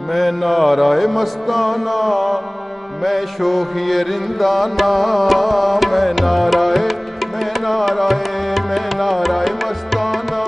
میں نعرہ مستانہ، میں شوخی رندانہ، میں نعرہ میں نعرہ میں نعرہ مستانہ،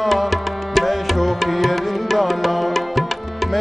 میں شوخی رندانہ۔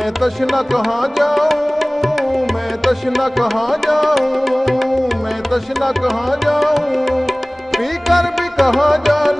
ਮੈਂ ਤਸ਼ਨਾ ਕਹਾ ਜਾਉਂ, ਮੈਂ ਤਸ਼ਨਾ ਕਹਾ ਜਾਉਂ, ਮੈਂ ਤਸ਼ਨਾ ਕਹਾ ਜਾਉਂ। ਪੀ ਕਰ ਵੀ ਕਹਾਂ ਜਾਉਂ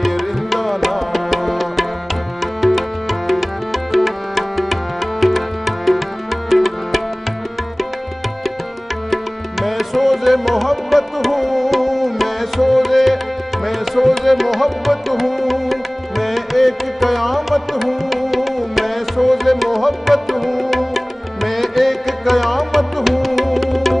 محبت ہوں، میں ایک قیامت ہوں، میں سوز محبت ہوں، میں ایک قیامت ہوں،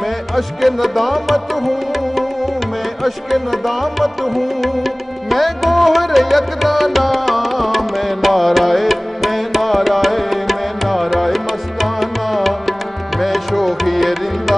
میں اشک ندامت ہوں، میں اشک ندامت ہوں، میں گوہر یکدانہ، میں نارائے میں نارائے میں نارائے مستانہ، میں شوخی رندانہ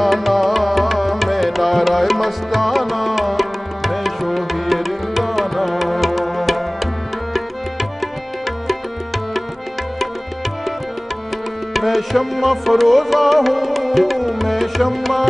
میں شمع فروزہ ہوں، میں شمع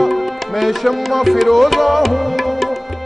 میں شمع فروزہ ہوں،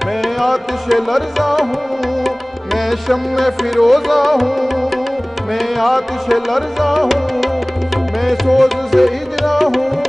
میں آتش لرزہ ہوں، میں شمع فروزہ ہوں، میں آتش لرزہ ہوں، میں سوز سے اجرا ہوں،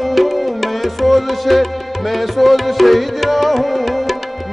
میں سوز سے، میں سوز سے اجرا ہوں،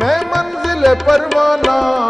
میں منزل پروانہ